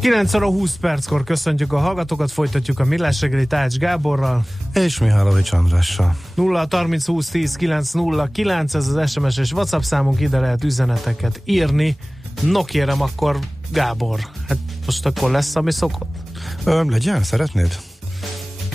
9 óra 20 perckor köszöntjük a hallgatókat, folytatjuk a Millás reggeli Tács Gáborral. És Mihálovics Andrással. 0 30 20 10 9 0 9, ez az SMS és WhatsApp számunk, ide lehet üzeneteket írni. No kérem, akkor Gábor, hát most akkor lesz, ami szokott? Ö, legyen, szeretnéd?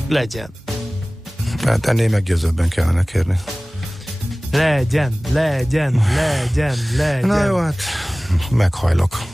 Legyen. Hát ennél meggyőzőbben kellene kérni. Legyen, legyen, legyen, legyen. Na jó, hát meghajlok.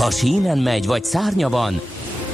Ha sínen megy, vagy szárnya van,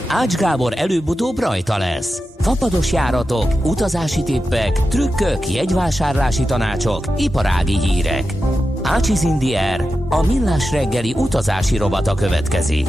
Ács Gábor előbb-utóbb rajta lesz. Fapados járatok, utazási tippek, trükkök, jegyvásárlási tanácsok, iparági hírek. Ácsiz Indier, a millás reggeli utazási rovata következik.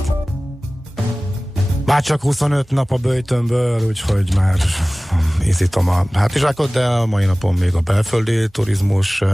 Már csak 25 nap a bőjtömből, úgyhogy már ízítom a hátizsákot, de a mai napon még a belföldi turizmus eh,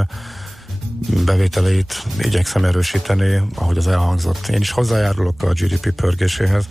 bevételeit igyekszem erősíteni, ahogy az elhangzott. Én is hozzájárulok a GDP pörgéséhez,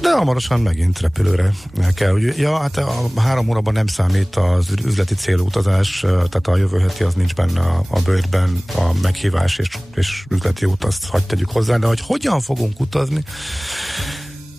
de hamarosan megint repülőre kell. Ugye, ja, hát a három hónapban nem számít az üzleti célú utazás, tehát a jövő heti az nincs benne a, a bőrben, a meghívás és, és üzleti út, azt hagyd tegyük hozzá, de hogy hogyan fogunk utazni,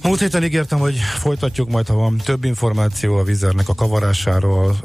Múlt héten ígértem, hogy folytatjuk majd, ha van több információ a vizernek a kavarásáról.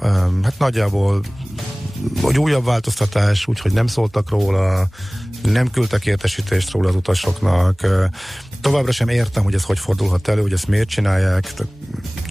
Hát nagyjából hogy újabb változtatás, úgyhogy nem szóltak róla, nem küldtek értesítést róla az utasoknak. Továbbra sem értem, hogy ez hogy fordulhat elő, hogy ezt miért csinálják.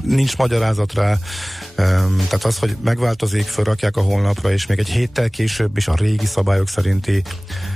Nincs magyarázat rá. Tehát az, hogy megváltozik, felrakják a honlapra, és még egy héttel később is a régi szabályok szerinti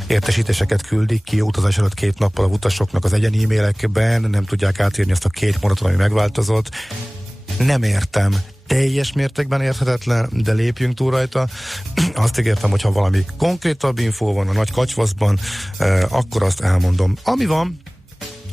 értesítéseket küldik ki utazás előtt két nappal a utasoknak az egyen e-mailekben, nem tudják átírni ezt a két mondatot, ami megváltozott. Nem értem teljes mértékben érthetetlen, de lépjünk túl rajta. Azt ígértem, hogy ha valami konkrétabb infó van a nagy kacsvaszban, eh, akkor azt elmondom. Ami van,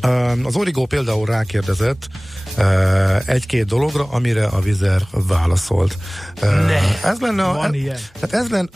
eh, az Origo például rákérdezett eh, egy-két dologra, amire a Vizer válaszolt. Ne, ez lenne a, van ez, ilyen. tehát ez lenne,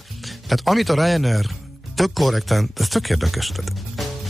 tehát amit a Ryanair tök korrekten, ez tök érdekes, tehát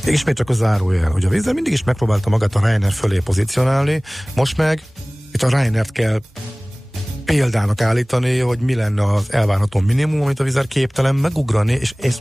ismét csak a zárójel, hogy a Vizer mindig is megpróbálta magát a Ryanair fölé pozícionálni, most meg itt a Ryanair-t kell példának állítani, hogy mi lenne az elvárható minimum, amit a vizer képtelen megugrani, és, és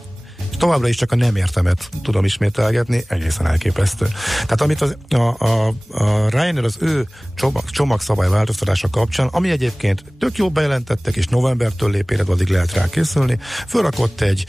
továbbra is csak a nem értemet tudom ismételgetni, egészen elképesztő. Tehát amit az, a, a, a Ryanair az ő csomag, csomagszabály változtatása kapcsán, ami egyébként tök jó bejelentettek, és novembertől lép addig lehet rá készülni, fölrakott egy,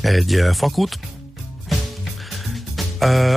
egy fakut,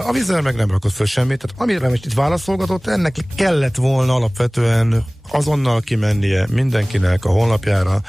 A vízzel meg nem rakott föl semmit, tehát amire most itt válaszolgatott, ennek kellett volna alapvetően azonnal kimennie mindenkinek a honlapjára,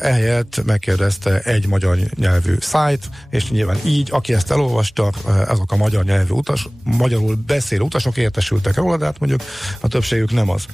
ehelyett megkérdezte egy magyar nyelvű szájt, és nyilván így, aki ezt elolvasta, azok a magyar nyelvű utas, magyarul beszélő utasok értesültek róla, de hát mondjuk a többségük nem az.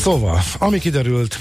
Szóval, ami kiderült,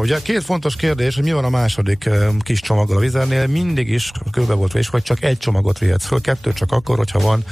ugye két fontos kérdés, hogy mi van a második kis csomaggal a vizernél, mindig is kőbe volt és vagy csak egy csomagot vihetsz föl, kettő csak akkor, hogyha van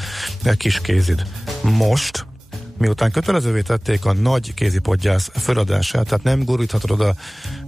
kis kézid. Most miután kötelezővé tették a nagy kézipodgyász feladását, tehát nem guríthatod oda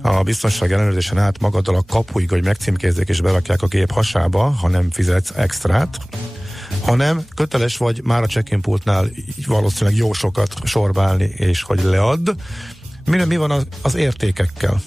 a biztonság ellenőrzésen át magaddal a kapuig, hogy megcímkézzék és berakják a gép hasába, ha nem fizetsz extrát, hanem köteles vagy már a check-in pultnál valószínűleg jó sokat sorbálni, és hogy leadd. Mi, mi van az, az értékekkel?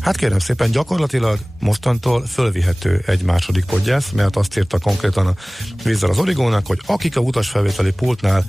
Hát kérem szépen, gyakorlatilag mostantól fölvihető egy második podgyász, mert azt írta konkrétan a vízzel az origónak, hogy akik a utasfelvételi pultnál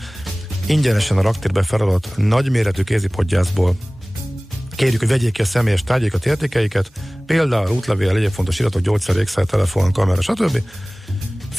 ingyenesen a raktérbe feladott nagyméretű kézipodgyászból kérjük, hogy vegyék ki a személyes tárgyaikat, értékeiket, például útlevél, egyéb fontos iratok, gyógyszer, ékszer, telefon, kamera, stb.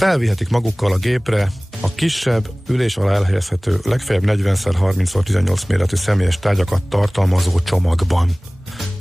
Felvihetik magukkal a gépre a kisebb, ülés alá elhelyezhető, legfeljebb 40x30x18 méretű személyes tárgyakat tartalmazó csomagban.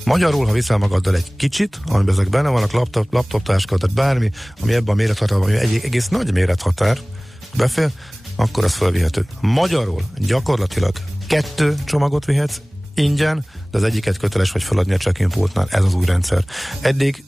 Magyarul, ha viszel magaddal egy kicsit, amiben ezek benne vannak, laptop, laptop táskat, tehát bármi, ami ebben a mérethatárban, ami egy egész nagy mérethatár, befér, akkor az felvihető. Magyarul gyakorlatilag kettő csomagot vihetsz ingyen, de az egyiket köteles vagy feladni a check-in pultnál. Ez az új rendszer. Eddig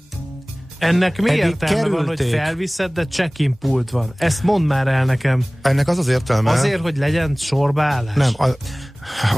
ennek mi Eddig értelme van, hogy kerülték. felviszed, de check-in pult van? Ezt mondd már el nekem. ennek az az értelme... Azért, hogy legyen sorbaállás? Nem, a,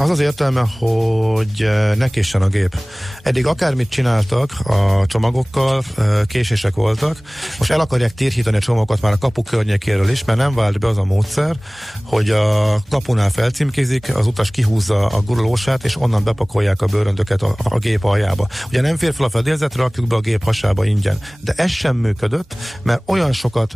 Az az értelme, hogy eh, ne késsen a gép. Eddig akármit csináltak a csomagokkal, eh, késések voltak, most el akarják térhítani a csomagokat már a kapu környékéről is, mert nem vált be az a módszer, hogy a kapunál felcímkézik, az utas kihúzza a gurulósát, és onnan bepakolják a bőröndöket a, a gép aljába. Ugye nem fér fel a fedélzetre, rakjuk be a gép hasába ingyen. De ez sem működött, mert olyan sokat,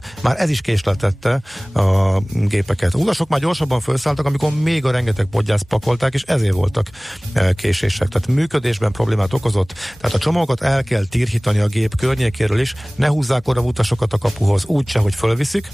már ez is késletette a gépeket. Utasok már gyorsabban felszálltak, amikor még a rengeteg podgyász pakolták, és ezért voltak e, késések. Tehát működésben problémát okozott. Tehát a csomagokat el kell tírhítani a gép környékéről is, ne húzzák oda utasokat a kapuhoz úgyse, hogy fölviszik,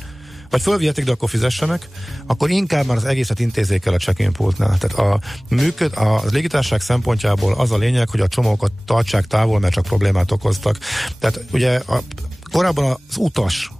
vagy fölvihetik, de akkor fizessenek, akkor inkább már az egészet intézzék el a check-in pultnál. Tehát a, működ, a légitárság szempontjából az a lényeg, hogy a csomókat tartsák távol, mert csak problémát okoztak. Tehát ugye a, korábban az utas,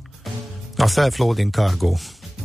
a self-loading cargo,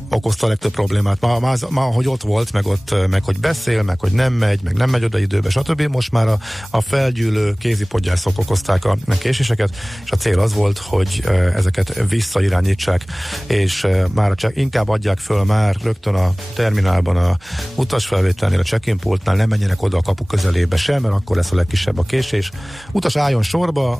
okozta a legtöbb problémát. Már, már, már hogy ott volt, meg ott, meg hogy beszél, meg hogy nem megy, meg nem megy oda időbe, stb. Most már a, a felgyűlő kézipodgyászok okozták a késéseket, és a cél az volt, hogy ezeket visszairányítsák, és már csak inkább adják föl már rögtön a terminálban a utasfelvételnél, a check-in pultnál, nem menjenek oda a kapu közelébe sem, mert akkor lesz a legkisebb a késés. Utas álljon sorba,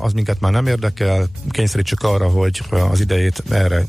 az minket már nem érdekel, kényszerítsük arra, hogy az idejét erre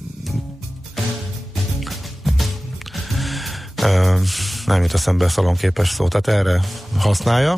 nem jut eszembe szalonképes szó, tehát erre használja.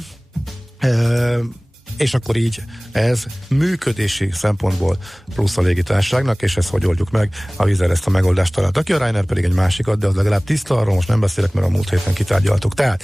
És akkor így ez működési szempontból plusz a légitárságnak, és ezt hogy oldjuk meg? A vízer ezt a megoldást találta ki, a Reiner pedig egy másikat, de az legalább tiszta, arról most nem beszélek, mert a múlt héten kitárgyaltuk. Tehát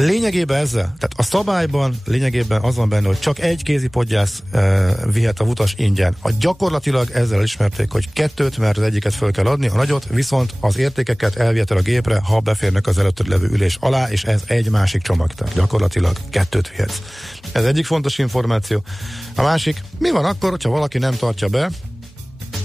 Lényegében ezzel, tehát a szabályban lényegében az van benne, hogy csak egy kézipodgyász e, vihet a utas ingyen. A gyakorlatilag ezzel ismerték, hogy kettőt, mert az egyiket föl kell adni, a nagyot, viszont az értékeket elviheted a gépre, ha beférnek az előtted levő ülés alá, és ez egy másik csomag, tehát gyakorlatilag kettőt vihetsz. Ez egyik fontos információ. A másik, mi van akkor, hogyha valaki nem tartja be,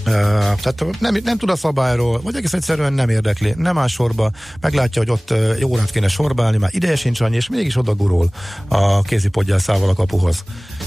tehát nem, nem tud a szabályról, vagy egész egyszerűen nem érdekli, nem áll sorba, meglátja, hogy ott jó órát kéne sorbálni, már ideje sincs annyi, és mégis oda gurul a kézipodgyászával a kapuhoz.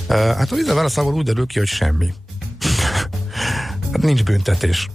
Hát a vízzel úgy derül ki, hogy semmi. nincs büntetés.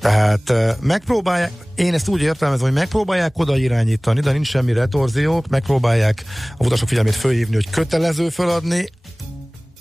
Tehát megpróbálják, én ezt úgy értelmezem, hogy megpróbálják oda irányítani, de nincs semmi retorzió, megpróbálják a utasok figyelmét fölhívni, hogy kötelező feladni,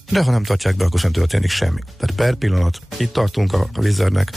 de ha nem tartják be, akkor sem történik semmi. Tehát per pillanat itt tartunk a, vizernek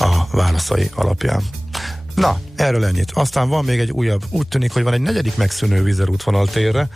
a válaszai alapján. Na, erről ennyit. Aztán van még egy újabb, úgy tűnik, hogy van egy negyedik megszűnő vizer útvonal térre.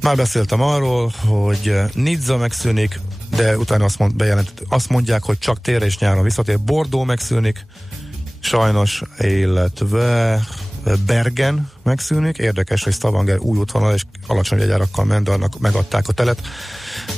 Már beszéltem arról, hogy Nizza megszűnik, de utána azt, mond, bejelent, azt mondják, hogy csak térre és nyáron visszatér. Bordó megszűnik, sajnos, illetve Bergen megszűnik. Érdekes, hogy Stavanger új útvonal és alacsony jegyárakkal ment, de annak megadták a telet.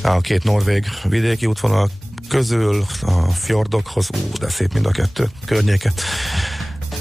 A két norvég vidéki útvonal közül a fjordokhoz, ú, de szép mind a kettő környéke.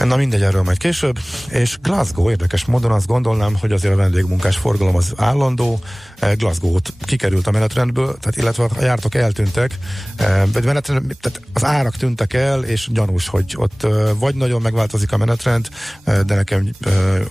Na mindegy, erről majd később. És Glasgow, érdekes módon azt gondolnám, hogy azért a vendégmunkás forgalom az állandó. Eh, Glasgow-t kikerült a menetrendből, tehát illetve a jártok eltűntek, eh, menetrend, tehát az árak tűntek el, és gyanús, hogy ott eh, vagy nagyon megváltozik a menetrend, de nekem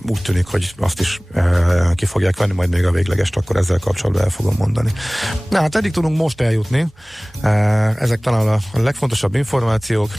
úgy tűnik, hogy azt is ki fogják venni, majd még a véglegest, akkor ezzel kapcsolatban el fogom mondani. Na hát eddig tudunk most eljutni. Ezek talán a legfontosabb információk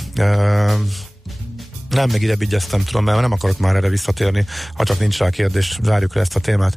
nem, meg ide vigyeztem, tudom, mert nem akarok már erre visszatérni, ha csak nincs rá kérdés, zárjuk le ezt a témát.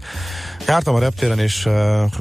Jártam a reptéren, és uh,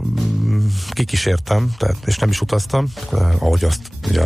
kikísértem, tehát, és nem is utaztam, uh, ahogy azt ugye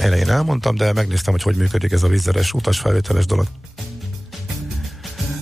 elején elmondtam, de megnéztem, hogy hogy működik ez a vízzeres utasfelvételes dolog.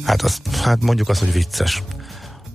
Hát, az, hát mondjuk azt, hogy vicces.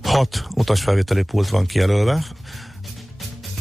Hat utasfelvételi pult van kijelölve,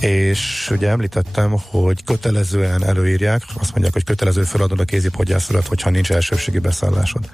és ugye említettem, hogy kötelezően előírják, azt mondják, hogy kötelező feladod a kézipodgyászodat, hogyha nincs elsőségi beszállásod.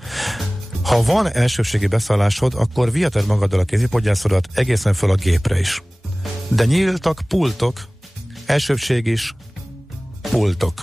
Ha van elsőségi beszállásod, akkor viheted magaddal a kézipodgyászodat egészen föl a gépre is. De nyíltak pultok, elsőbség is pultok.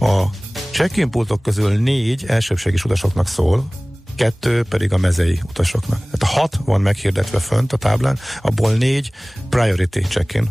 A check-in pultok közül négy elsőbségi utasoknak szól, kettő pedig a mezei utasoknak. Tehát a hat van meghirdetve fönt a táblán, abból négy priority check-in.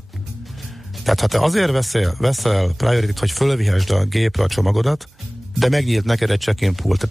Tehát ha te azért veszel, veszel priority hogy fölvihesd a gépre a csomagodat, de megnyílt neked egy check-in pult.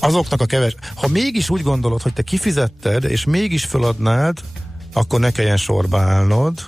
Azoknak a keves... Ha mégis úgy gondolod, hogy te kifizetted, és mégis föladnád, akkor ne kelljen sorba állnod,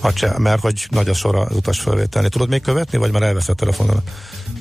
a cse, mert hogy nagy a sor az utas felvételni. Tudod még követni, vagy már elveszett telefonodat?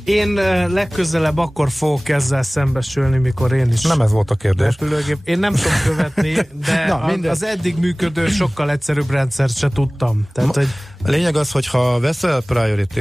Én legközelebb akkor fogok ezzel szembesülni, mikor én is Nem ez volt a kérdés. repülőgép. Én nem tudom követni, de Na, Na, minden- az eddig működő, sokkal egyszerűbb rendszert se tudtam. Tehát, hogy A lényeg az, hogy ha veszel priority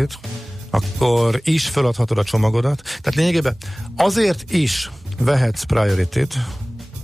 akkor is feladhatod a csomagodat. Tehát lényegében azért is vehetsz priority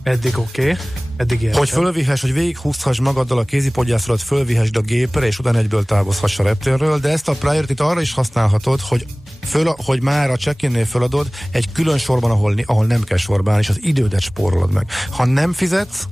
eddig oké, okay, eddig értem. hogy fölvihess, hogy végighúzhass magaddal a kézipodgyászodat, fölvihessd a gépre, és utána egyből távozhass a reptérről, de ezt a priority arra is használhatod, hogy föl, hogy már a check-innél föladod egy külön sorban, ahol, ahol nem kell sorban, és az idődet spórolod meg. Ha nem fizetsz,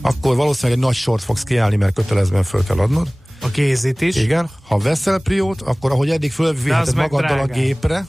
akkor valószínűleg egy nagy sort fogsz kiállni, mert kötelezően föl kell adnod. A kézit is. Igen, ha veszel priót, akkor ahogy eddig fölviheted magaddal a drágább. gépre,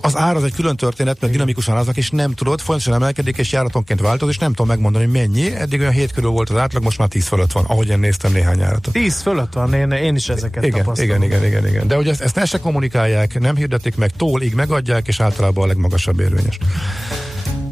az ár az egy külön történet, mert dinamikusan aznak, és nem tudod, folyamatosan emelkedik, és járatonként változ, és nem tudom megmondani, hogy mennyi. Eddig olyan 7 körül volt az átlag, most már 10 fölött van, ahogy én néztem néhány járatot. 10 fölött van, én, én is ezeket Igen, tapasztalom. igen, igen, igen, igen. De hogy ezt, ezt ne se kommunikálják, nem hirdetik meg, tólig megadják, és általában a legmagasabb érvényes.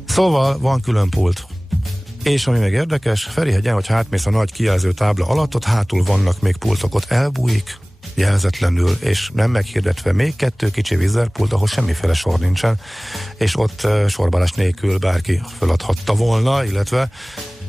Szóval van külön pult. És ami még érdekes, Ferihegyen, hogy hátmész a nagy kijelző tábla alatt, ott hátul vannak még pultok, ott elbújik, jelzetlenül, és nem meghirdetve még kettő kicsi vízerpult, ahol semmiféle sor nincsen, és ott sorbálás nélkül bárki feladhatta volna, illetve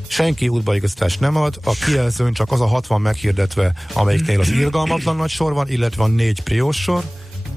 senki útbaigazítást nem ad, a kijelzőn csak az a 60 meghirdetve, amelyiknél az irgalmatlan nagy sor van, illetve van négy priós sor,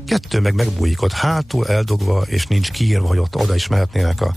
kettő meg megbújik ott hátul, eldugva, és nincs kiírva, hogy ott oda is mehetnének a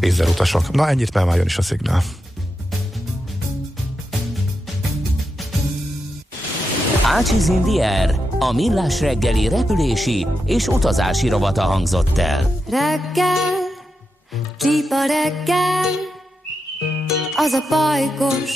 vízerutasok. Na ennyit már is a szignál. Ácsiz Indier, a millás reggeli repülési és utazási rovata hangzott el. Reggel, csípa reggel, az a pajkos,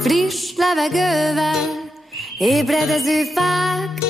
friss levegővel, ébredező fák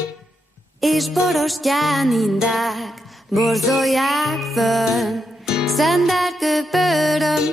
és borostyán indák borzolják föl. Szenderkő pöröm,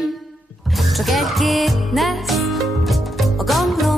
csak egy-két nesz, a ganglomhán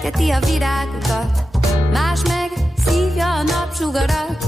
szeretgeti a virágokat, más meg szívja a napsugarat,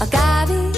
a kávé,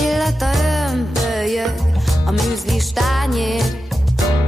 illata ömbölyög, a műzlis tányér,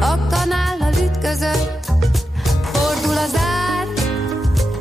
a kanállal ütközött, fordul az ár,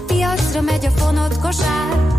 piacra megy a fonott kosár,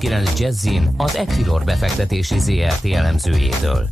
90.9 Jazzin az Equilor befektetési ZRT elemzőjétől.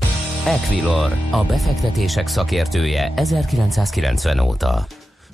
Equilor, a befektetések szakértője 1990 óta.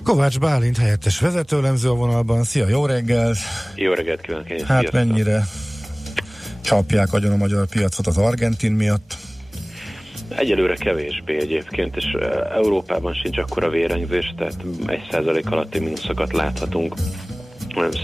Kovács Bálint helyettes vezetőlemző a vonalban. Szia, jó reggel! Jó reggelt kívánok én Hát sziasztok. mennyire csapják agyon a magyar piacot az argentin miatt? Egyelőre kevésbé egyébként, és Európában sincs akkora vérengzés, tehát egy százalék alatti mínuszokat láthatunk.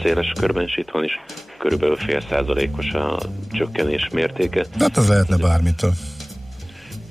Széles körben is itthon is körülbelül fél százalékos a csökkenés mértéke. De hát ez lehetne bármitől.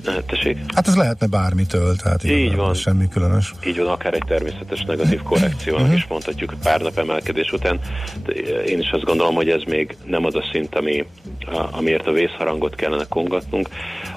Eh, Tessék? Hát ez lehetne bármitől, tehát Így van. semmi különös. Így van, akár egy természetes negatív korrekciónak is mondhatjuk pár nap emelkedés után. De Én is azt gondolom, hogy ez még nem az a szint, ami, a, amiért a vészharangot kellene kongatnunk.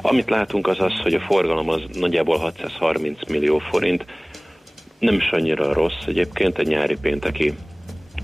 Amit látunk az az, hogy a forgalom az nagyjából 630 millió forint, nem is annyira rossz egyébként egy nyári pénteki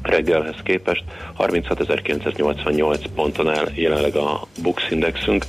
reggelhez képest. 36.988 ponton áll jelenleg a Bux Indexünk,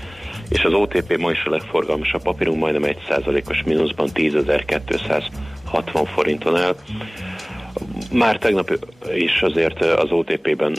és az OTP ma is a legforgalmasabb papírunk, majdnem 1%-os mínuszban 10.260 forinton áll. Már tegnap is azért az OTP-ben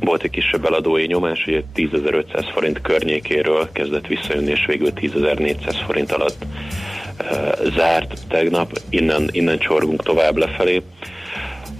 volt egy kisebb eladói nyomás, hogy 10.500 forint környékéről kezdett visszajönni, és végül 10.400 forint alatt e, zárt tegnap, innen, innen csorgunk tovább lefelé.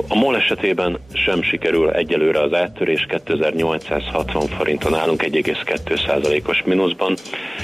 A MOL esetében sem sikerül egyelőre az áttörés, 2860 forinton állunk 1,2%-os mínuszban,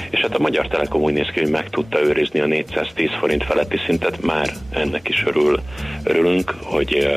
és hát a Magyar Telekom úgy néz ki, hogy meg tudta őrizni a 410 forint feletti szintet, már ennek is örül, örülünk, hogy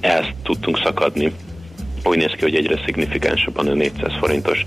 ezt tudtunk szakadni. Úgy néz ki, hogy egyre szignifikánsabban a 400 forintos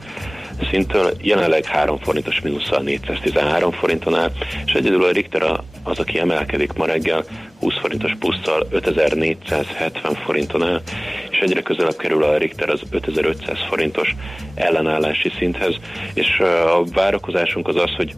szinttől, jelenleg 3 forintos mínusszal 413 forinton áll, és egyedül a Richter az, aki emelkedik ma reggel, 20 forintos plusszal 5470 forinton áll, és egyre közelebb kerül a Richter az 5500 forintos ellenállási szinthez, és a várakozásunk az az, hogy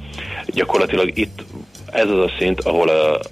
gyakorlatilag itt ez az a szint, ahol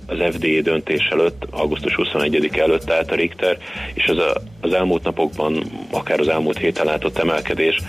az FDA döntés előtt, augusztus 21 előtt állt a Richter, és az, a, az elmúlt napokban, akár az elmúlt héten látott emelkedés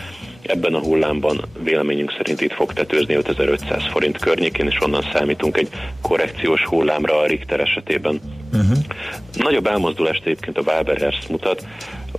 ebben a hullámban véleményünk szerint itt fog tetőzni 5500 forint környékén, és onnan számítunk egy korrekciós hullámra a Richter esetében. Uh-huh. Nagyobb elmozdulást egyébként a Waberers mutat,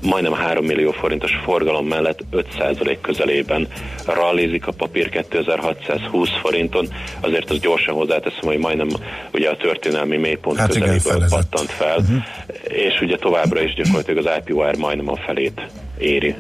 majdnem 3 millió forintos forgalom mellett 5% közelében rallizik a papír 2620 forinton, azért az gyorsan hozzáteszem, hogy majdnem ugye a történelmi mélypont Hát közeléből pattant fel, uh-huh. és ugye továbbra is gyakorlatilag az IPO-ár majdnem a felét éri.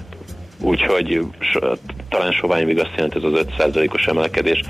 Úgyhogy so, talán soványvig azt jelenti ez az 5%-os emelkedés,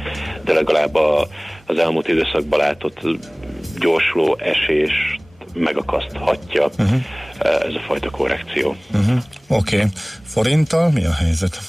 de legalább a, az elmúlt időszakban látott gyorsuló esés megakaszthatja uh-huh. ez a fajta korrekció. Uh-huh. Oké. Okay. Forinttal mi a helyzet?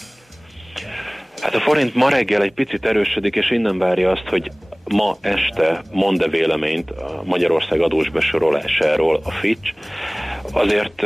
Hát a forint ma reggel egy picit erősödik, és innen várja azt, hogy ma este mond-e véleményt a Magyarország adós besorolásáról a Fitch. Azért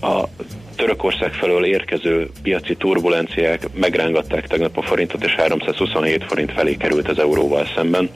a Törökország felől érkező piaci turbulenciák megrángatták tegnap a forintot, és 327 forint felé került az euróval szemben.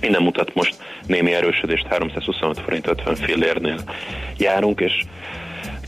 Innen mutat most némi erősödést, 326 forint 50 fillérnél járunk, és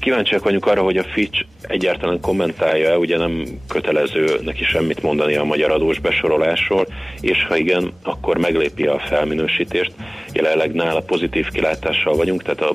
kíváncsiak vagyunk arra, hogy a Fitch egyáltalán kommentálja-e, ugye nem kötelező neki semmit mondani a magyar adós besorolásról, és ha igen, akkor meglépi a felminősítést. Jelenleg nála pozitív kilátással vagyunk, tehát a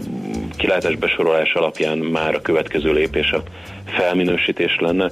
kilátás besorolás alapján már a következő lépés a felminősítés lenne,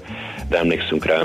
de emlékszünk rá,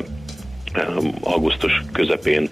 augusztus közepén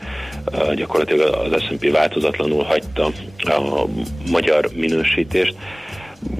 gyakorlatilag az S&P változatlanul hagyta a magyar minősítést.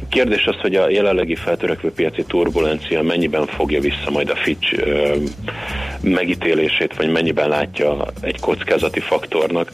Kérdés az, hogy a jelenlegi feltörekvő piaci turbulencia mennyiben fogja vissza majd a Fitch ö, megítélését, vagy mennyiben látja egy kockázati faktornak.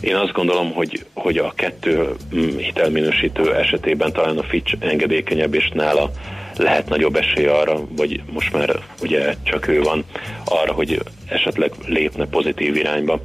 Én azt gondolom, hogy, hogy a kettő mm, hitelminősítő esetében talán a Fitch engedékenyebb, és nála lehet nagyobb esély arra, vagy most már ugye csak ő van arra, hogy esetleg lépne pozitív irányba.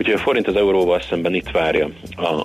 Úgyhogy a forint az euróval szemben itt várja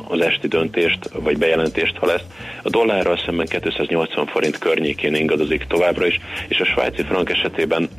az esti döntést, vagy bejelentést, ha lesz. A dollárral szemben 280 forint környékén ingadozik továbbra is, és a svájci frank esetében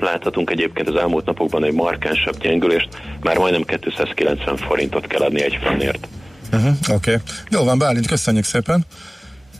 Láthatunk egyébként az elmúlt napokban egy markánsabb gyengülést, már majdnem 290 forintot kell adni egy fannért. Uh-huh, Oké. Okay. Jó van, Bálint, köszönjük szépen.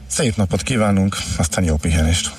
Szép napot kívánunk, aztán jó pihenést.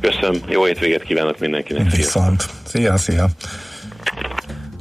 Köszönöm, jó hétvégét kívánok mindenkinek. Viszont. Szia, szia.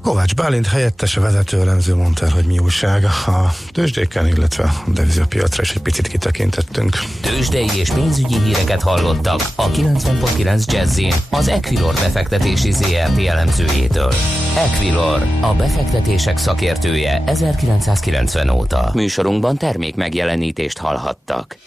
Kovács Bálint helyettes vezető elemző mondta el, hogy mi újság a tőzsdéken, illetve a devizapiacra is egy picit kitekintettünk. Tőzsdei és pénzügyi híreket hallottak a 90.9 jazz az Equilor befektetési ZRT elemzőjétől. Equilor, a befektetések szakértője 1990 óta. Műsorunkban termék megjelenítést hallhattak.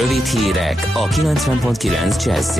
Rövid hírek a 90.9 jazz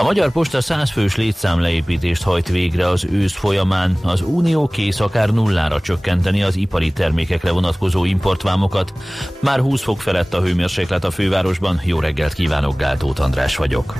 a Magyar Posta 100 fős létszámleépítést hajt végre az ősz folyamán. Az Unió kész akár nullára csökkenteni az ipari termékekre vonatkozó importvámokat. Már 20 fok felett a hőmérséklet a fővárosban. Jó reggelt kívánok, Gáltót András vagyok.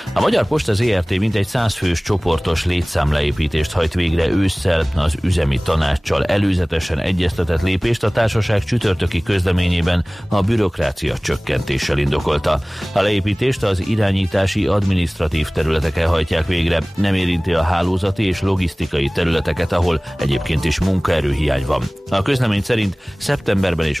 A Magyar Posta ZRT mintegy 100 fős csoportos létszámleépítést hajt végre ősszel az üzemi tanácssal előzetesen egyeztetett lépést a társaság csütörtöki közleményében a bürokrácia csökkentéssel indokolta. A leépítést az irányítási adminisztratív területeken hajtják végre, nem érinti a hálózati és logisztikai területeket, ahol egyébként is munkaerőhiány van. A közlemény szerint szeptemberben és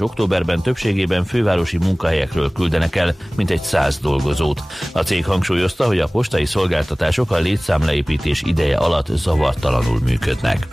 októberben többségében fővárosi munkahelyekről küldenek el mintegy 100 dolgozót. A cég hangsúlyozta, hogy a postai szolgáltatások a létszámleépítés ideje alatt zavartalanul működnek.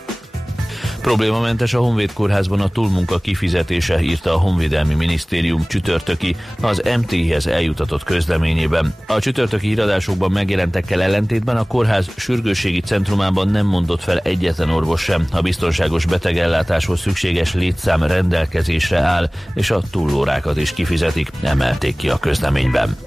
Problémamentes a Honvéd kórházban a túlmunka kifizetése, írta a Honvédelmi Minisztérium csütörtöki az MT-hez eljutatott közleményében. A csütörtöki híradásokban megjelentekkel ellentétben a kórház sürgősségi centrumában nem mondott fel egyetlen orvos sem. A biztonságos betegellátáshoz szükséges létszám rendelkezésre áll, és a túlórákat is kifizetik, emelték ki a közleményben.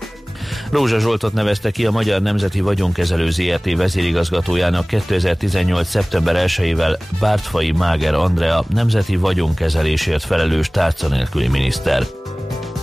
Rózsa Zsoltot nevezte ki a Magyar Nemzeti Vagyonkezelő ZRT vezérigazgatójának 2018. szeptember 1-ével Bártfai Máger Andrea nemzeti vagyonkezelésért felelős tárca nélküli miniszter.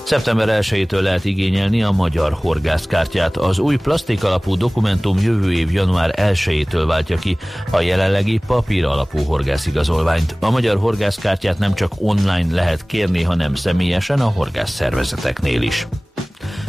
Szeptember 1-től lehet igényelni a magyar horgászkártyát. Az új plastik alapú dokumentum jövő év január 1-től váltja ki a jelenlegi papír alapú horgászigazolványt. A magyar horgászkártyát nem csak online lehet kérni, hanem személyesen a horgászszervezeteknél is.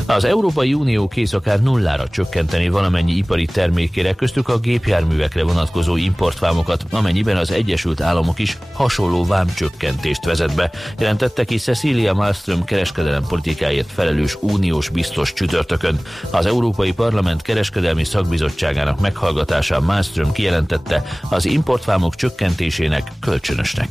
Az Európai Unió kész akár nullára csökkenteni valamennyi ipari termékére, köztük a gépjárművekre vonatkozó importvámokat, amennyiben az Egyesült Államok is hasonló vámcsökkentést vezet be, jelentette ki Cecilia Malmström kereskedelem politikáért felelős uniós biztos csütörtökön. Az Európai Parlament kereskedelmi szakbizottságának meghallgatásán Malmström kijelentette, az importvámok csökkentésének kölcsönösnek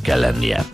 kell lennie.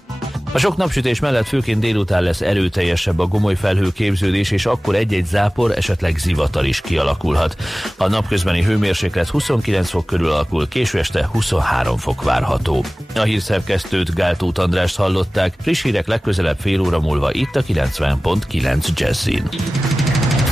A sok napsütés mellett főként délután lesz erőteljesebb a gomoly felhőképződés, és akkor egy-egy zápor, esetleg zivatar is kialakulhat. A napközbeni hőmérséklet 29 fok körül alakul, késő este 23 fok várható. A hírszerkesztőt Gáltót Andrást hallották, friss hírek legközelebb fél óra múlva itt a 90.9 Jazzin.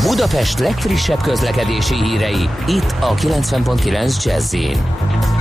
Budapest legfrissebb közlekedési hírei, itt a 90.9 Jazzin.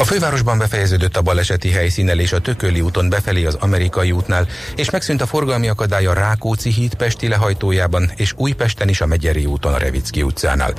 A fővárosban befejeződött a baleseti helyszínelés a Tököli úton befelé az Amerikai útnál, és megszűnt a forgalmi akadály a Rákóczi híd Pesti lehajtójában, és Újpesten is a Megyeri úton a Revicki utcánál.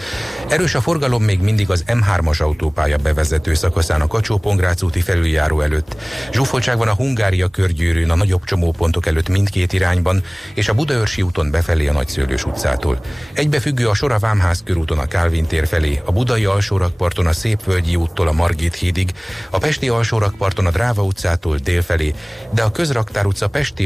Erős a forgalom még mindig az M3-as autópálya bevezető szakaszán a kacsó úti felüljáró előtt. Zsúfoltság van a Hungária körgyűrűn a nagyobb csomópontok előtt mindkét irányban, és a Budaörsi úton befelé a Nagyszőlős utcától. Egybefüggő a Sora Vámház körúton a Kálvin tér felé, a Budai alsórakparton a Szépvölgyi úttól a Margit hídig, a Pesti alsórakparton a Dráva utcától dél felé, de a Közraktár utca Pesti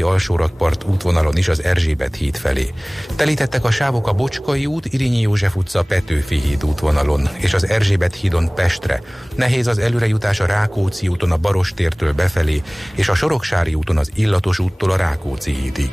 alsórakpart útvonalon is az Erzsébet híd felé. Telítettek a sávok a Bocskai út, Irinyi József utca Petőfi híd útvonalon és az Erzsébet hídon Pestre. Nehéz az előrejutás a Rákóczi úton a Barostértől befelé, és a Soroksári úton az Illatos úttól a Rákóczi hídig.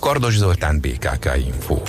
Kardos Zoltán, BKK Info.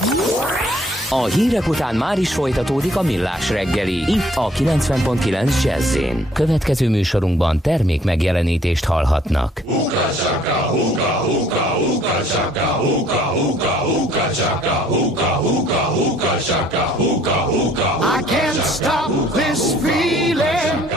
A hírek után már is folytatódik a millás reggeli. Itt a 90.9 jazz Következő műsorunkban termék megjelenítést hallhatnak. Uka chaka, huka, huka, huka chaka, huka, huka, huka chaka, huka, huka, huka chaka, huka, huka, I can't stop this feeling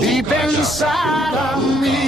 deep inside of me.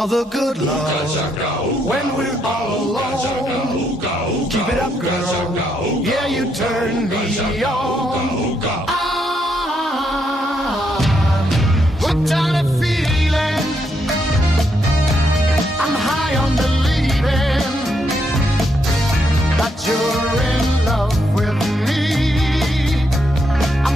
all the good love. When we're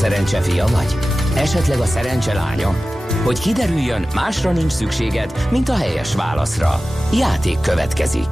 szerencse fia vagy? Esetleg a szerencse lánya? Hogy kiderüljön, másra nincs szükséged, mint a helyes válaszra. Játék következik.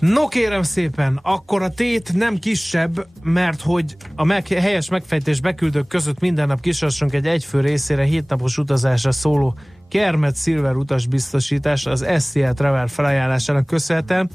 No kérem szépen, akkor a tét nem kisebb, mert hogy a meg, helyes megfejtés beküldők között minden nap kisassunk egy egyfő részére hétnapos utazásra szóló Kermet Silver utasbiztosítás az SCL Travel felajánlásának köszönhetően.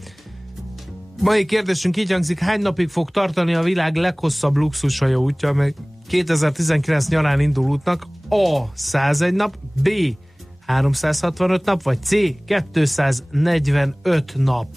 Mai kérdésünk így hangzik, hány napig fog tartani a világ leghosszabb luxushajó útja, amely 2019 nyarán indul útnak? A. 101 nap, B. 365 nap, vagy C. 245 nap.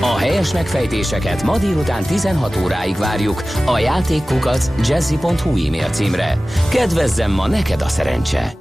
A helyes megfejtéseket ma délután 16 óráig várjuk a játékkukac jazzy.hu e-mail címre. Kedvezzem ma neked a szerencse!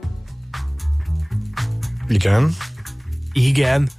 Igen. Igen.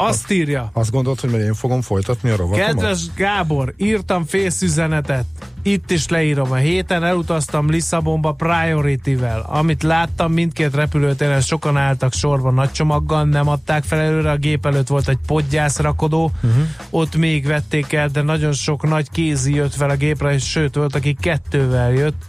Azt írja. Azt gondolt, hogy én fogom folytatni a rovatomat? Kedves Gábor, írtam fészüzenetet. Itt is leírom. A héten elutaztam Lisszabonba Priority-vel. Amit láttam, mindkét repülőtéren sokan álltak sorban nagy csomaggal, nem adták fel előre, a gép előtt volt egy podgyászrakodó, uh-huh. ott még vették el, de nagyon sok nagy kézi jött fel a gépre, és sőt, volt, aki kettővel jött.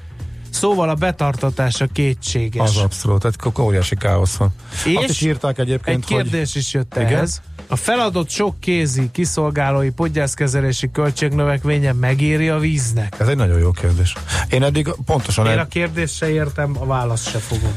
Szóval a betartatása kétséges. Az abszolút, egy óriási káosz van. És Azt is írták egyébként, egy kérdés is jött Igen? ehhez. A feladott sok kézi, kiszolgálói podgyászkezelési költségnövekménye megéri a víznek? Ez egy nagyon jó kérdés. Én eddig pontosan... Én ed- a kérdést se értem, a választ se fogom.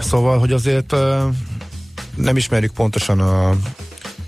Szóval, hogy azért nem ismerjük pontosan a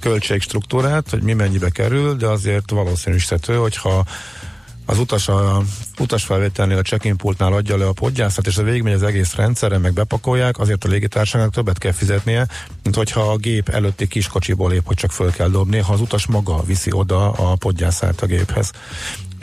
költségstruktúrát, hogy mi mennyibe kerül, de azért valószínűsíthető, hogyha az utas a utasfelvételnél a check-in pultnál adja le a podgyászat, és a végigmegy az egész rendszeren, meg bepakolják, azért a légitársaságnak többet kell fizetnie, mint hogyha a gép előtti kiskocsiból lép, hogy csak föl kell dobni, ha az utas maga viszi oda a podgyászát a géphez.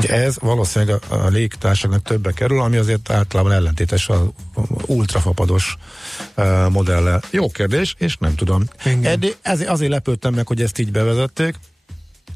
Ez valószínűleg a, légitársaságnak többe kerül, ami azért általában ellentétes az ultrafapados uh, modellel. Jó kérdés, és nem tudom. Eddig, ez, azért lepődtem meg, hogy ezt így bevezették.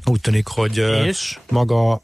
Úgy tűnik, hogy És? maga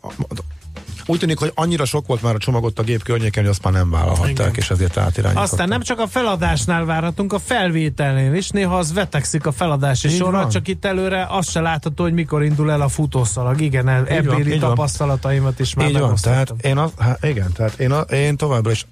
úgy tűnik, hogy annyira sok volt már a csomagot a gép környéken, hogy azt már nem vállalhatták, Igen. és ezért átirányították. Aztán nem csak a feladásnál várhatunk, a felvételnél is. Néha az vetekszik a feladási Így sorra, van. csak itt előre azt se látható, hogy mikor indul el a futószalag. Igen, ebbéli tapasztalataimat is már Így van, tehát én, az, hát igen, tehát én, a, én továbbra is,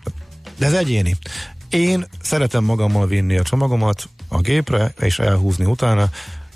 de ez egyéni. Én szeretem magammal vinni a csomagomat a gépre, és elhúzni utána,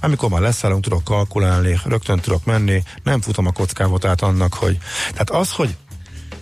amikor már leszállunk, tudok kalkulálni, rögtön tudok menni, nem futom a kockávat át annak, hogy... Tehát az, hogy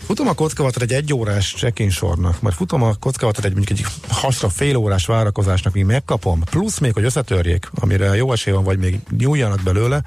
futom a kockavatot egy egyórás check-in sornak, majd futom a kockavatot egy mondjuk egy hasra fél órás várakozásnak, míg megkapom, plusz még, hogy összetörjék, amire jó esély van, vagy még nyúljanak belőle,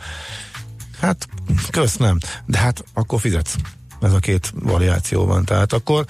hát kösz nem. De hát akkor fizetsz. Ez a két variáció van. Tehát akkor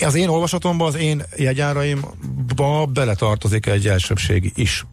az én olvasatomban, az én jegyáraimba beletartozik egy elsőbség is.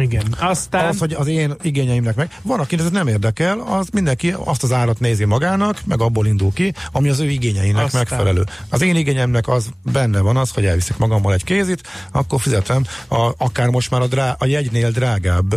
Igen. Aztán Az, hogy az én igényeimnek meg. Van, aki ez nem érdekel, az mindenki azt az árat nézi magának, meg abból indul ki, ami az ő igényeinek Aztán. megfelelő. Az én igényemnek az benne van az, hogy elviszik magammal egy kézit, akkor fizetem a, akár most már a, drá, a jegynél drágább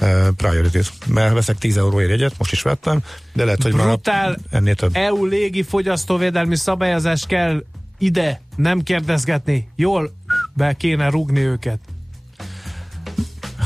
uh, priority mert veszek 10 euróért jegyet, most is vettem, de lehet, hogy Brutál már ennél több. EU légi fogyasztóvédelmi szabályozás kell ide nem kérdezgetni. Jól be kéne rugni őket.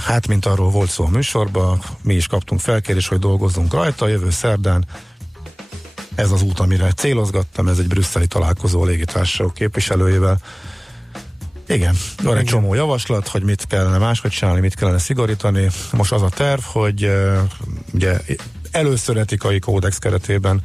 Hát, mint arról volt szó a műsorban, mi is kaptunk felkérés, hogy dolgozzunk rajta, jövő szerdán ez az út, amire célozgattam, ez egy brüsszeli találkozó a légitársaságok képviselőjével. Igen, van egy csomó javaslat, hogy mit kellene máshogy csinálni, mit kellene szigorítani. Most az a terv, hogy ugye először etikai kódex keretében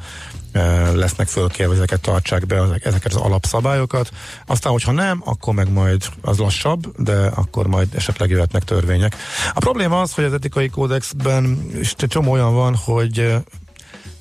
lesznek fölkérve, hogy ezeket tartsák be, ezek- ezeket az alapszabályokat. Aztán, hogyha nem, akkor meg majd az lassabb, de akkor majd esetleg jöhetnek törvények. A probléma az, hogy az etikai kódexben is csomó olyan van, hogy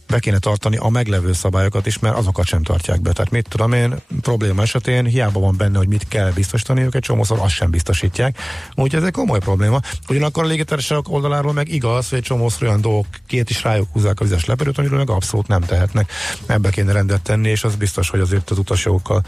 be kéne tartani a meglevő szabályokat is, mert azokat sem tartják be. Tehát mit tudom én, probléma esetén hiába van benne, hogy mit kell biztosítaniuk, egy csomószor azt sem biztosítják. Úgyhogy ez egy komoly probléma. Ugyanakkor a légitársaságok oldaláról meg igaz, hogy egy csomószor olyan dolgok két is rájuk húzzák a vizes leperőt, amiről meg abszolút nem tehetnek. Ebbe kéne rendet tenni, és az biztos, hogy azért az utasjogokkal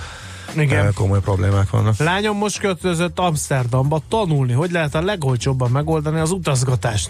Igen. eh, komoly problémák vannak. Lányom most költözött Amsterdamba tanulni, hogy lehet a legolcsóbban megoldani az utazgatást.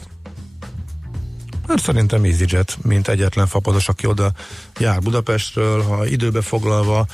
Hát szerintem EasyJet, mint egyetlen fapados, aki oda jár Budapestről, ha időbe foglalva,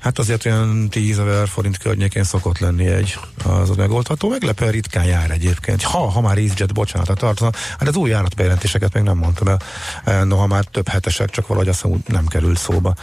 hát azért olyan 10 ezer forint környékén szokott lenni egy az megoldható. Meglepően ritkán jár egyébként. Ha, ha már EasyJet, bocsánat, tartozna, hát az új járatbejelentéseket még nem mondtam el. Noha már több hetesek, csak valahogy azt nem került szóba.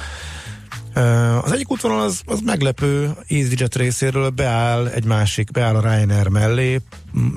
Az egyik útvonal az, az meglepő EasyJet részéről beáll egy másik, beáll a Ryanair mellé,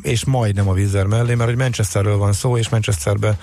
és majdnem a Air mellé, mert hogy Manchesterről van szó, és Manchesterbe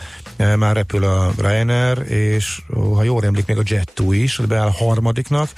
már repül a Ryanair, és ha jól emlék, még a Jet2 is, beáll harmadiknak,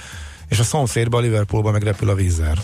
és a szomszédba, a Liverpoolba meg repül a Air.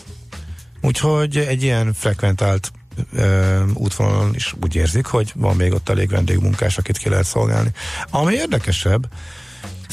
Úgyhogy egy ilyen frekventált uh, útvonalon is úgy érzik, hogy van még ott elég vendégmunkás, akit ki lehet szolgálni. Ami érdekesebb,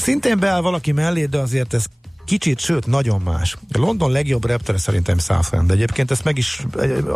Szintén beáll valaki mellé, de azért ez kicsit, sőt, nagyon más. London legjobb reptere szerintem Southend. Egyébként ezt meg is,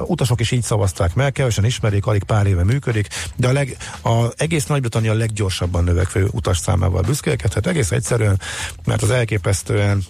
utasok is így szavazták meg, kevesen ismerik, alig pár éve működik, de a, leg, a egész Nagy-Britannia leggyorsabban növekvő utas számával büszkélkedhet. Egész egyszerűen, mert az elképesztően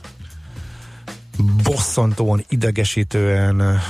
bosszantóan, idegesítően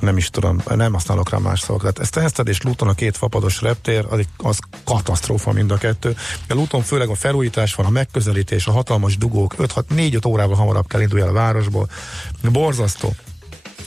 nem is tudom, nem használok rá más szavakat. Ez Stansted és Luton a két fapados reptér, az, az katasztrófa mind a kettő. A Luton főleg a felújítás van, a megközelítés, a hatalmas dugók, 5-6-4-5 órával hamarabb kell indulni el a városból. Borzasztó.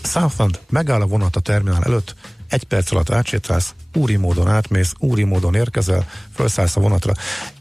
Southend megáll a vonat a terminál előtt, egy perc alatt átsétálsz, úri módon átmész, úri módon érkezel, felszállsz a vonatra.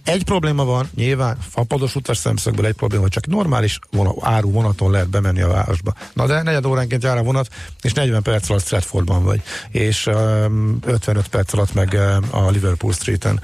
Egy probléma van, nyilván fapados utas szemszögből egy probléma, hogy csak normális vonat, áru vonaton lehet bemenni a városba. Na de negyed óránként jár a vonat, és 40 perc alatt Stratfordban vagy, és um, 55 perc alatt meg um, a Liverpool Street-en.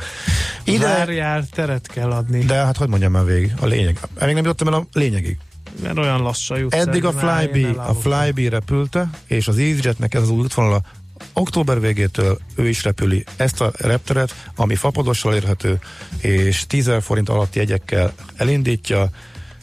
Ide... Várjál, teret kell adni, De hát hogy mondjam már végig, a lényeg. Még nem jutottam el a lényegig. mert olyan lassan jut. Eddig a Flybe, a. Flybe repülte, és az EasyJetnek ez az útvonala október végétől ő is repüli ezt a repteret, ami fapadossal érhető, és 10 000 forint alatti jegyekkel elindítja,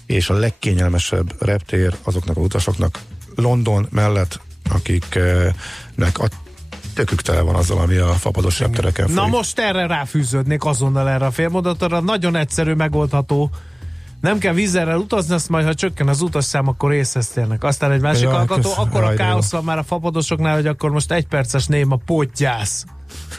és a legkényelmesebb reptér azoknak a utasoknak London mellett, akiknek a tökük tele van azzal, ami a fapados reptereken Na folyik. most erre ráfűződnék azonnal erre a félmondatra, nagyon egyszerű, megoldható. Nem kell vízerrel utazni, azt majd, ha csökken az utasszám, akkor észhez térnek. Aztán egy másik Ja, hallgató, kösz- akkor a káosz van már a fapadosoknál, hogy akkor most egy perces néma potyász.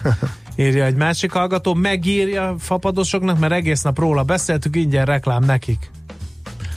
Írja egy másik hallgató, megírja a fapadosoknak, mert egész nap róla beszéltük, ingyen reklám nekik.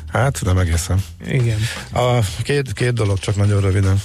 Hát, nem egészen. Igen. A két, két dolog csak nagyon röviden.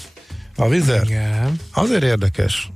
A vizer Igen. azért érdekes,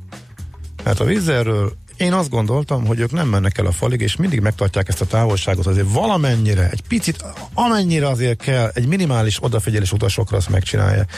mert a vizerről én azt gondoltam, hogy ők nem mennek el a falig, és mindig megtartják ezt a távolságot, azért valamennyire, egy picit, amennyire azért kell, egy minimális odafigyelés utasokra azt megcsinálják.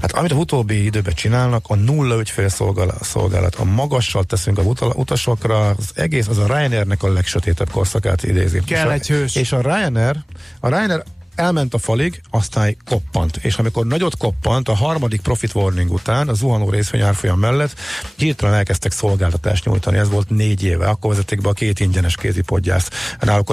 Hát amit a utóbbi időben csinálnak, a nulla ügyfél szolgálat, szolgálat, a magassal teszünk a utasokra, az egész, az a Ryanairnek a legsötétebb korszakát idézi. Kell és a, hős. És a Ryanair, a Ryanair elment a falig, aztán koppant. És amikor nagyot koppant, a harmadik profit warning után, a zuhanó részvény mellett hirtelen elkezdtek szolgáltatást nyújtani. Ez volt négy éve. Akkor vezették be a két ingyenes kézipodgyászt. Náluk a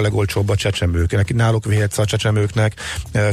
legolcsóbb a csecsemők. Neki náluk vihetsz a csecsemőknek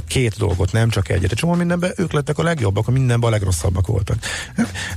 két dolgot, nem csak egyet. Egy csomó mindenben ők lettek a legjobbak, a mindenben a legrosszabbak voltak.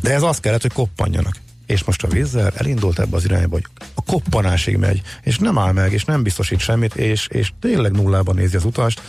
De ez azt kellett, hogy koppanjanak. És most a vízzel elindult ebbe az irányba, hogy a koppanásig megy, és nem áll meg, és nem biztosít semmit, és, és tényleg nullában nézi az utast,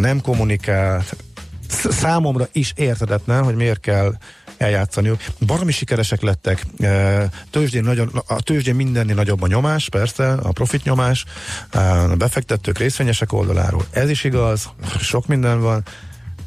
nem kommunikál, Sz- számomra is értedetlen, hogy miért kell eljátszaniuk. Baromi sikeresek lettek, e, tőzsdén nagyon, a tőzsdén mindennél nagyobb a nyomás, persze, a profit nyomás, e, a befektetők, részvényesek oldaláról. Ez is igaz, sok minden van,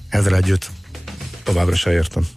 ezzel együtt továbbra se értem.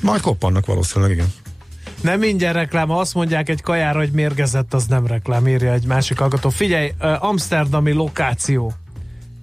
Majd koppannak valószínűleg, igen. Nem mindjárt reklám, ha azt mondják egy kajára, hogy mérgezett, az nem reklám, írja egy másik hallgató. Figyelj, ö, Amsterdami lokáció.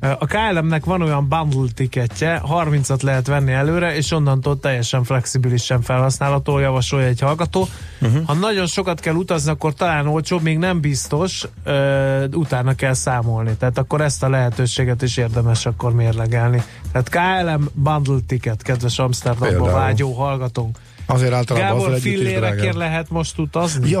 A KLM-nek van olyan bundle tiketje, 30-at lehet venni előre, és onnantól teljesen flexibilisen felhasználható, javasolja egy hallgató. Uh-huh. Ha nagyon sokat kell utazni, akkor talán olcsóbb, még nem biztos, uh, utána kell számolni. Tehát akkor ezt a lehetőséget is érdemes akkor mérlegelni. Tehát KLM bundle ticket, kedves Amsterdamba vágyó hallgatónk. Azért általában Gábor is fillérekért lehet most utazni? Ja,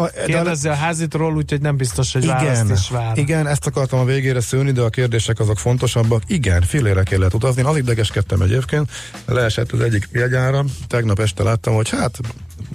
Ja, de- Kérdezze a házitról, úgyhogy nem biztos, hogy választ Igen, is vár. igen, ezt akartam a végére szőni, de a kérdések azok fontosabbak. Igen, fillére kellett utazni. Én az idegeskedtem egyébként, leesett az egyik jegyára, tegnap este láttam, hogy hát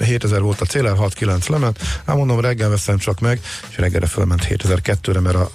7000 volt a cél, 6-9 lement, hát mondom, reggel veszem csak meg, és reggelre fölment 7002-re, mert a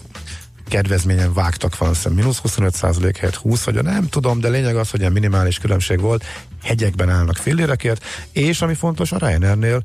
kedvezményen vágtak hiszem mínusz 25 százalék helyett 20, vagy nem tudom, de lényeg az, hogy ilyen minimális különbség volt, hegyekben állnak fillérekért, és ami fontos, a Ryanairnél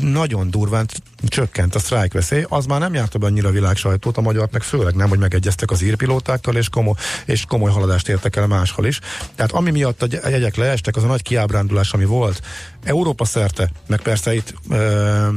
nagyon durván csökkent a sztrájk veszély, az már nem járta be annyira a világ sajtót, a magyart meg főleg nem, hogy megegyeztek az írpilótákkal, és komoly, és komoly haladást értek el máshol is. Tehát ami miatt a gy- a jegyek leestek, az a nagy kiábrándulás, ami volt Európa szerte, meg persze itt Ö,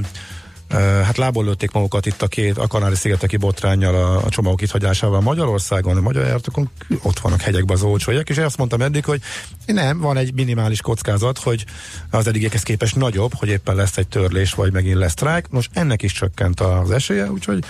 hát lából lőtték magukat itt a két a Kanári-szigeteki botrányjal, a, a csomagok itt hagyásával Magyarországon, a magyar jártokon ott vannak hegyekben az olcsó jegyek, és én azt mondtam eddig, hogy nem, van egy minimális kockázat, hogy az eddigiekhez képest nagyobb, hogy éppen lesz egy törlés, vagy megint lesz sztrájk. Most ennek is csökkent az esélye, úgyhogy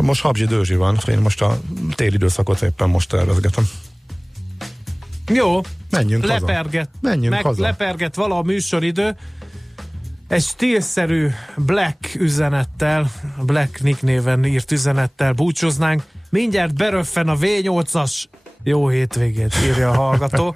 most habzsi dőzsi van, én most a téli időszakot éppen most tervezgetem. Jó, Menjünk haza. leperget, Menjünk meg haza. leperget vala a műsoridő. Egy stílszerű Black üzenettel, Black Nick néven írt üzenettel búcsúznánk. Mindjárt beröffen a V8-as. Jó hétvégét, írja a hallgató.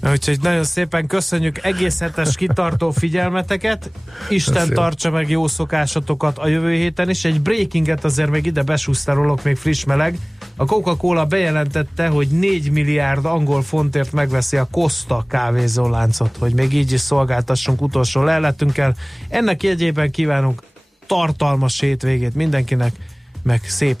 Úgyhogy nagyon szépen köszönjük egész hetes kitartó figyelmeteket. Isten Köszönöm. tartsa meg jó szokásatokat a jövő héten is. Egy breakinget azért még ide besúsztárolok, még friss meleg. A Coca-Cola bejelentette, hogy 4 milliárd angol fontért megveszi a Costa kávézóláncot, hogy még így is szolgáltassunk utolsó leletünkkel. Ennek jegyében kívánunk tartalmas hétvégét mindenkinek, meg szép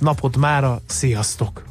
napot mára. Sziasztok!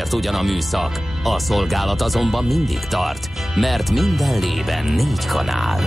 A véget ért ugyan a műszak, a szolgálat azonban mindig tart, mert minden lében négy kanál.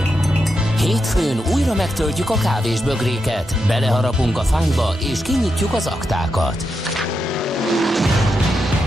Hétfőn újra megtöltjük a kávés bögréket, beleharapunk a fányba és kinyitjuk az aktákat.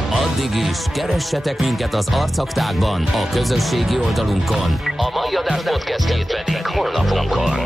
Addig is, keressetek minket az arcaktákban, a közösségi oldalunkon. A mai adás podcastjét pedig honlapunkon.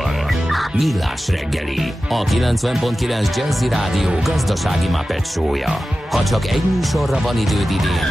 Millás reggeli, a 90.9 Jazzy Rádió gazdasági mapetsója. Ha csak egy műsorra van időd idén,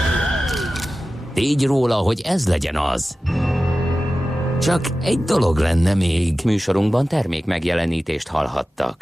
tégy róla, hogy ez legyen az. Csak egy dolog lenne még. Műsorunkban termék megjelenítést hallhattak.